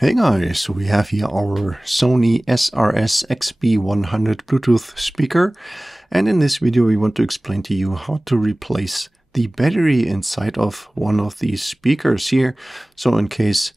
Hey guys, we have here our Sony SRS XB100 Bluetooth speaker and in this video we want to explain to you how to replace the battery inside of one of these speakers here. So in case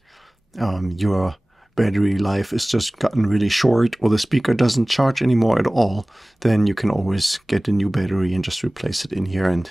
um, your battery life is just gotten really short or the speaker doesn't charge anymore at all, then you can always get a new battery and just replace it in here and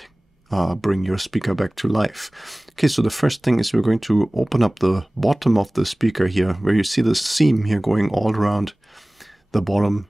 uh, bring your speaker back to life. Okay, so the first thing is we're going to open up the bottom of the speaker here, where you see the seam here going all around the bottom.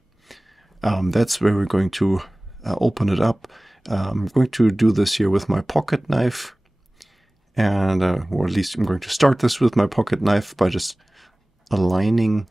Um, that's where we're going to uh, open it up. Uh, I'm going to do this here with my pocket knife, and uh, or at least I'm going to start this with my pocket knife by just aligning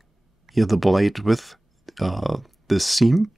here the blade with uh, this seam.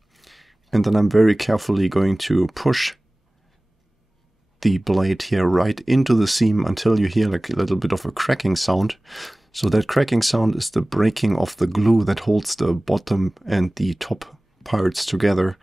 And then I'm very carefully going to push the blade here right into the seam until you hear like a little bit of a cracking sound. So that cracking sound is the breaking of the glue that holds the bottom and the top parts together.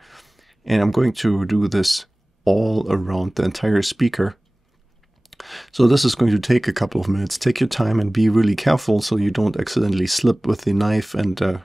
And I'm going to do this all around the entire speaker. So this is going to take a couple of minutes. Take your time and be really careful so you don't accidentally slip with the knife and uh,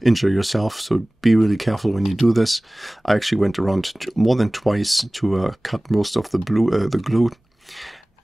injure yourself. So be really careful when you do this. I actually went around more than twice to uh, cut most of the blue, uh, the glue.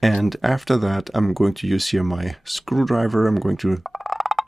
And after that, I'm going to use here my screwdriver. I'm going to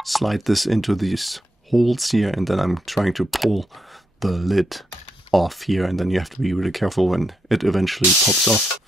slide this into these holes here, and then I'm trying to pull the lid off here. And then you have to be really careful when it eventually pops off.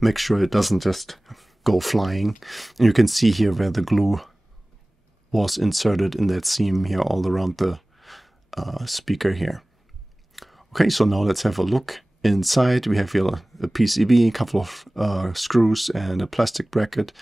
Make sure it doesn't just go flying. And you can see here where the glue was inserted in that seam here all around the uh, speaker here. Okay, so now let's have a look inside. We have here a PCB, a couple of uh, screws and a plastic bracket.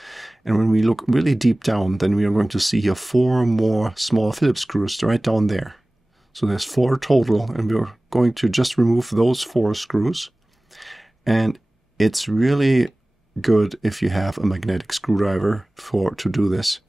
And when we look really deep down, then we are going to see here four more small Phillips screws right down there. So there's four total, and we're going to just remove those four screws. And it's really good if you have a magnetic screwdriver for to do this.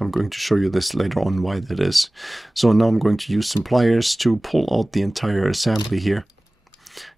I'm going to show you this later on why that is. So now I'm going to use some pliers to pull out the entire assembly here.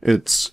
It's,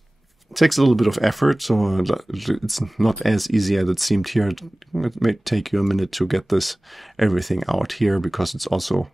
it takes a little bit of effort, so it's not as easy as it seemed here. It may take you a minute to get this everything out here because it's also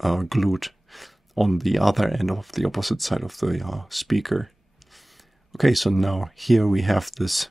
uh, glued on the other end of the opposite side of the uh, speaker. Okay, so now here we have this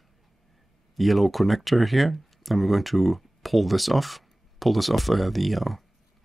yellow connector here. I'm going to pull this off pull this off uh, the uh,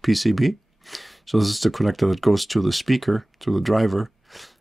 PCB. So this is the connector that goes to the speaker, to the driver.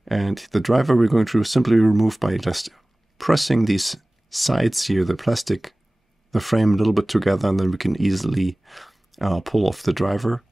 And the driver we're going to simply remove by just pressing these sides here, the plastic, the frame a little bit together, and then we can easily uh, pull off the driver.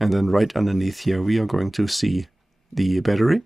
And then right underneath here, we are going to see the battery.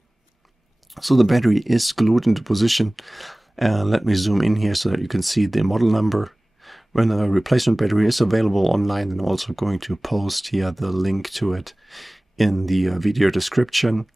So the battery is glued into position. And let me zoom in here so that you can see the model number when a replacement battery is available online I'm also going to post here the link to it in the uh, video description.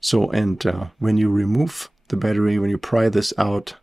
So and uh, when you remove the battery, when you pry this out,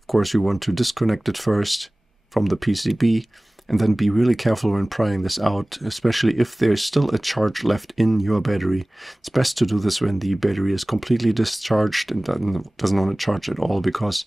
of course you want to disconnect it first from the PCB and then be really careful when prying this out, especially if there's still a charge left in your battery. It's best to do this when the battery is completely discharged and doesn't want to charge at all because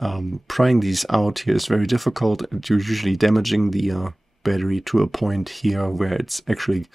um, prying these out here is very difficult. You're usually damaging the uh, battery to a point here where it's actually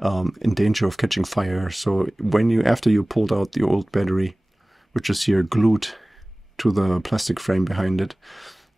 um, in danger of catching fire. So when you, after you pulled out the old battery, which is here glued to the plastic frame behind it,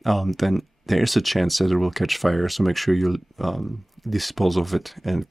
um, then there is a chance that it will catch fire. So make sure you um, dispose of it and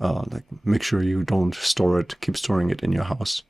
uh, like make sure you don't store it, keep storing it in your house.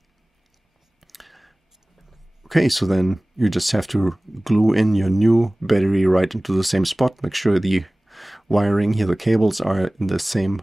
Okay, so then you just have to glue in your new battery right into the same spot. Make sure the wiring here, the cables are in the same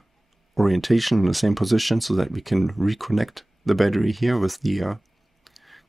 orientation, in the same position, so that we can reconnect the battery here with the uh,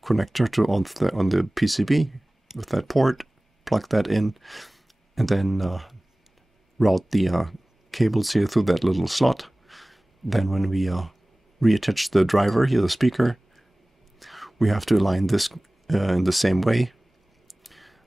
connector to on the on the PCB with that port. Plug that in, and then uh, route the uh, cables here through that little slot. Then when we uh, reattach the driver here, the speaker, we have to align this uh, in the same way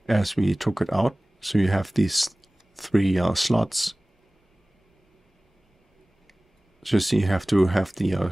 as we took it out. So you have these three uh, slots. Just you have to have the uh,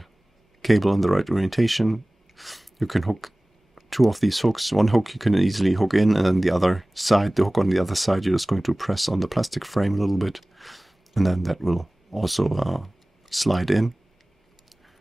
cable in the right orientation. You can hook two of these hooks. One hook you can easily hook in and then the other side, the hook on the other side, you're just going to press on the plastic frame a little bit and then that will also uh, slide in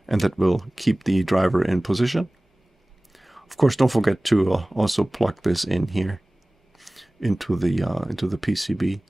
and that will keep the driver in position. Of course, don't forget to uh, also plug this in here into the uh, into the PCB.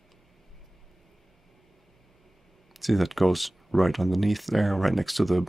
See that goes right underneath there, right next to the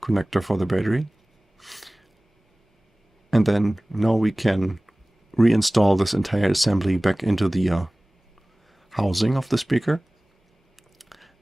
connector for the battery. And then now we can reinstall this entire assembly back into the uh, housing of the speaker.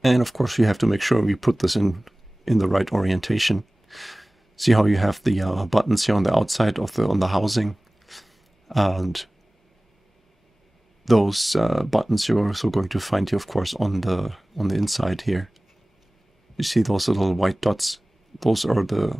And of course you have to make sure we put this in, in the right orientation. See how you have the uh, buttons here on the outside of the on the housing. And those uh, buttons you're also going to find here, of course, on the on the inside here. You see those little white dots? Those are the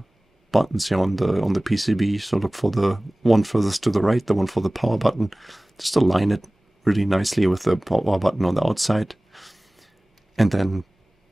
buttons here on the on the PCB. So look for the one furthest to the right, the one for the power button. Just align it really nicely with the power button on the outside. And then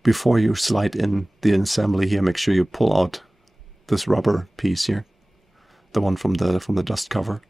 before you slide in the assembly here, make sure you pull out this rubber piece here, the one from the from the dust cover.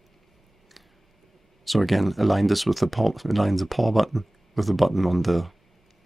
So again, align this with the power, align the power button with the button on the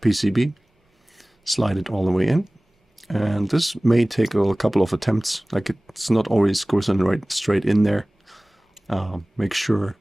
PCB. Slide it all the way in. And this may take a couple of attempts. Like it's not always goes in right straight in there. Uh, make sure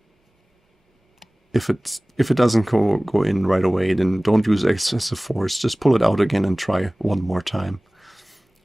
if it's if it doesn't go go in right away, then don't use excessive force. Just pull it out again and try one more time.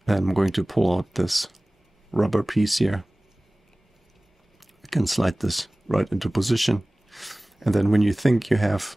Then I'm going to pull out this rubber piece here. I can slide this right into position. And then when you think you have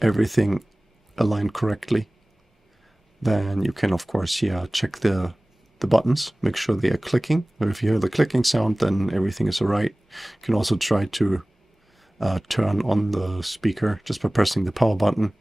everything aligned correctly, then you can of course yeah check the the buttons, make sure they are clicking. if you hear the clicking sound, then everything is alright. You can also try to uh, turn on the speaker just by pressing the power button.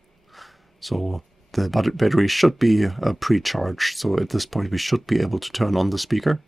So the battery should be uh, pre-charged, so at this point we should be able to turn on the speaker.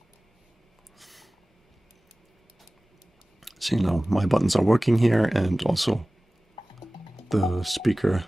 See now my buttons are working here and also the speaker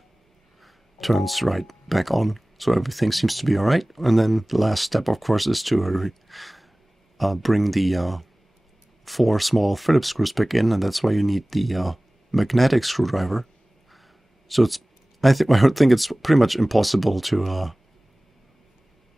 turns right back on. So everything seems to be alright. And then the last step of course is to uh, bring the uh, four small Phillips screws back in and that's why you need the uh, magnetic screwdriver. So it's I think I think it's pretty much impossible to uh,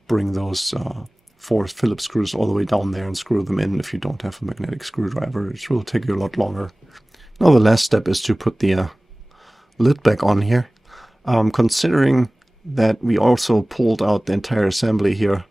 bring those uh, four Phillips screws all the way down there and screw them in if you don't have a magnetic screwdriver. It will take you a lot longer. Now the last step is to put the uh, lid back on here. Um, considering that we also pulled out the entire assembly here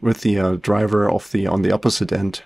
with the uh, driver of the on the opposite end,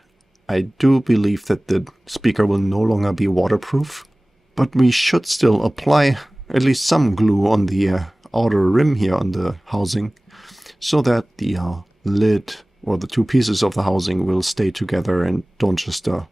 I do believe that the speaker will no longer be waterproof, but we should still apply at least some glue on the uh, outer rim here on the housing so that the uh, lid or the two pieces of the housing will stay together and don't just uh,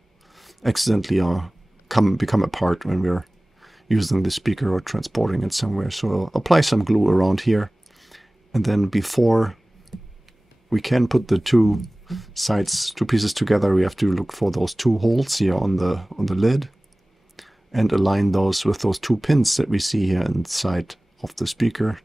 accidentally uh, come become apart when we're using the speaker or transporting it somewhere. So I'll apply some glue around here and then before we can put the two sides, two pieces together, we have to look for those two holes here on the on the lid and align those with those two pins that we see here inside of the speaker.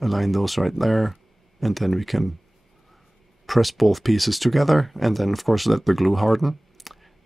Align those right there and then we can press both pieces together and then of course let the glue harden.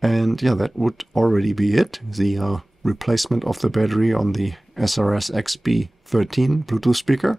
And yeah, that would already be it. The uh, replacement of the battery on the SRS XB13 Bluetooth speaker.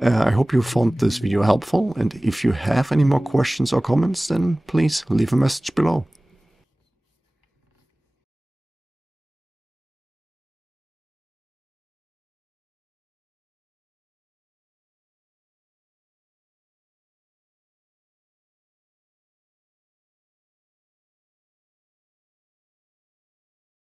Uh, I hope you found this video helpful and if you have any more questions or comments then please leave a message below.